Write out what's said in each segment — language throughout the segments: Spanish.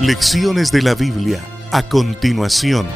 Lecciones de la Biblia a continuación.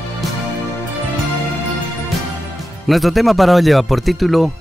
Nuestro tema para hoy lleva por título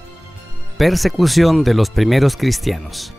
Persecución de los primeros cristianos.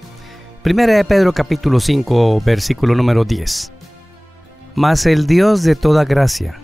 Primera de Pedro capítulo 5 versículo número 10. Mas el Dios de toda gracia,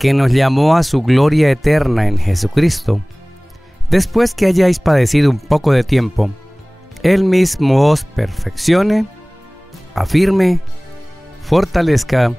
que nos llamó a su gloria eterna en Jesucristo, después que hayáis padecido un poco de tiempo, Él mismo os perfeccione, afirme, fortalezca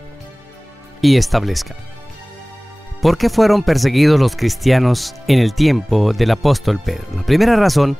y establezca. ¿Por qué fueron perseguidos los cristianos en el tiempo del apóstol Pedro? La primera razón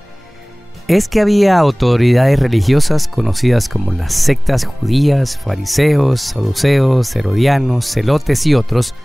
es que había autoridades religiosas conocidas como las sectas judías, fariseos, saduceos, herodianos, celotes y otros,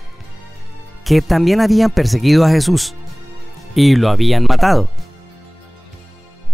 que también habían perseguido a Jesús y lo habían matado.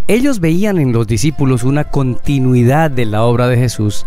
Ellos veían en los discípulos una continuidad de la obra de Jesús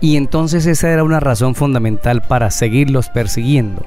y entonces esa era una razón fundamental para seguirlos persiguiendo.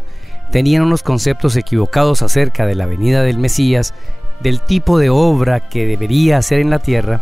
Tenían unos conceptos equivocados acerca de la venida del Mesías, del tipo de obra que debería hacer en la tierra,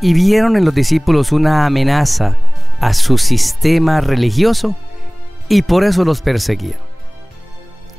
y vieron en los discípulos una amenaza a su sistema religioso y por eso los perseguían.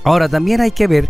Ahora también hay que ver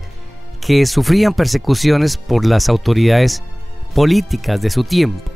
que sufrían persecuciones por las autoridades políticas de su tiempo.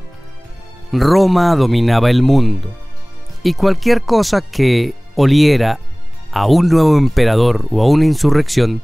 Roma dominaba el mundo y cualquier cosa que oliera a un nuevo emperador o a una insurrección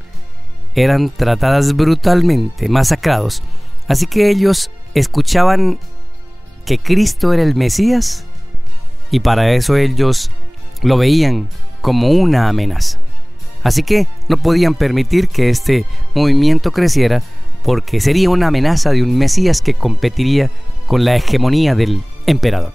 eran tratadas brutalmente, masacrados. Así que ellos escuchaban que Cristo era el Mesías y para eso ellos lo veían como una amenaza. Así que no podían permitir que este movimiento creciera porque sería una amenaza de un Mesías que competiría con la hegemonía del emperador.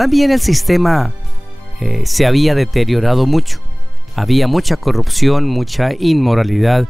También el sistema eh, se había deteriorado mucho. Había mucha corrupción, mucha inmoralidad.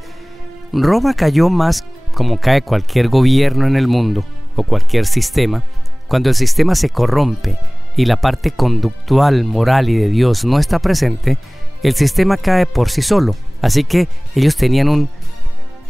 Roma cayó más como cae cualquier gobierno en el mundo o cualquier sistema, cuando el sistema se corrompe y la parte conductual, moral y de Dios no está presente, el sistema cae por sí solo. Así que ellos tenían un,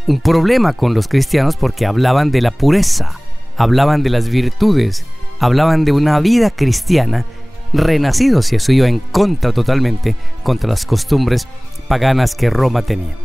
un problema con los cristianos porque hablaban de la pureza, hablaban de las virtudes, hablaban de una vida cristiana renacidos y eso iba en contra totalmente contra las costumbres paganas que Roma tenía.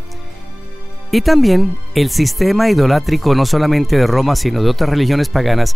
Y también el sistema idolátrico no solamente de Roma, sino de otras religiones paganas,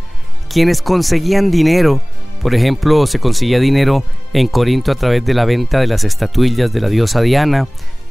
quienes conseguían dinero, por ejemplo, se conseguía dinero en Corinto a través de la venta de las estatuillas de la diosa Diana,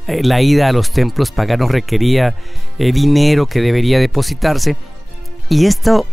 eh, la ida a los templos paganos requería eh, dinero que debería depositarse, y esto,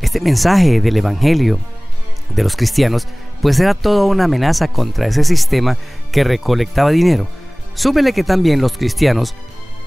este mensaje del Evangelio de los cristianos, pues era toda una amenaza contra ese sistema que recolectaba dinero. Súbele que también los cristianos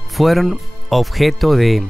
fueron objeto de,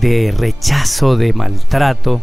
de rechazo, de maltrato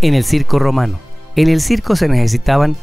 en el circo romano. En el circo se necesitaban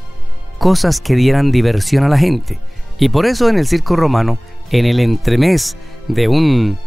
cosas que dieran diversión a la gente. Y por eso en el circo romano, en el entremés de un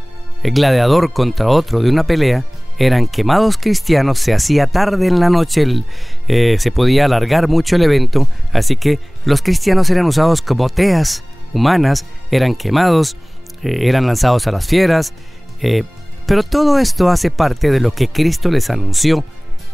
gladiador contra otro, de una pelea, eran quemados cristianos, se hacía tarde en la noche, eh, se podía alargar mucho el evento, así que los cristianos eran usados como teas humanas, eran quemados, eh, eran lanzados a las fieras, eh, pero todo esto hace parte de lo que Cristo les anunció.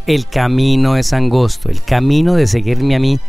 El camino es angosto, el camino de seguirme a mí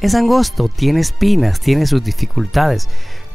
es angosto, tiene espinas, tiene sus dificultades.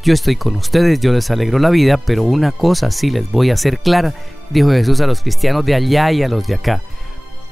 Yo estoy con ustedes, yo les alegro la vida, pero una cosa sí les voy a hacer clara, dijo Jesús a los cristianos de allá y a los de acá.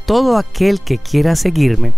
Todo aquel que quiera seguirme,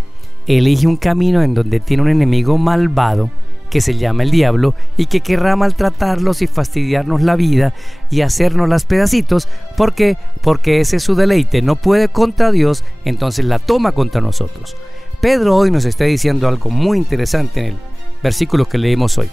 elige un camino en donde tiene un enemigo malvado, que se llama el diablo, y que querrá maltratarlos y fastidiarnos la vida y hacernos las pedacitos, porque porque ese es su deleite, no puede contra Dios, entonces la toma contra nosotros. Pedro hoy nos está diciendo algo muy interesante en el versículo que leemos hoy.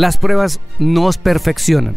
Las pruebas nos perfeccionan.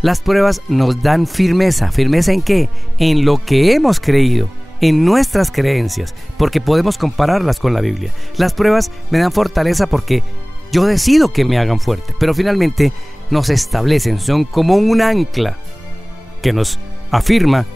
Las pruebas nos dan firmeza. ¿Firmeza en qué? En lo que hemos creído, en nuestras creencias, porque podemos compararlas con la Biblia. Las pruebas me dan fortaleza porque yo decido que me hagan fuerte, pero finalmente nos establecen, son como un ancla que nos afirma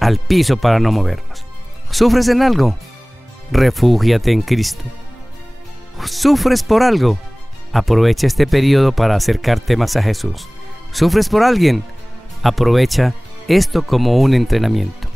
al piso para no movernos. ¿Sufres en algo? Refúgiate en Cristo. ¿Sufres por algo? Aprovecha este periodo para acercarte más a Jesús. ¿Sufres por alguien? Aprovecha esto como un entrenamiento.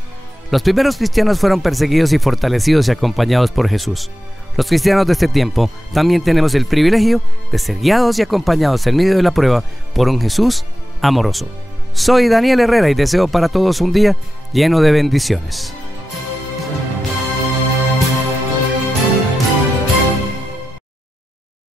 Los primeros cristianos fueron perseguidos y fortalecidos y acompañados por Jesús. Los cristianos de este tiempo también tenemos el privilegio de ser guiados y acompañados en medio de la prueba por un Jesús amoroso. Soy Daniel Herrera y deseo para todos un día lleno de bendiciones.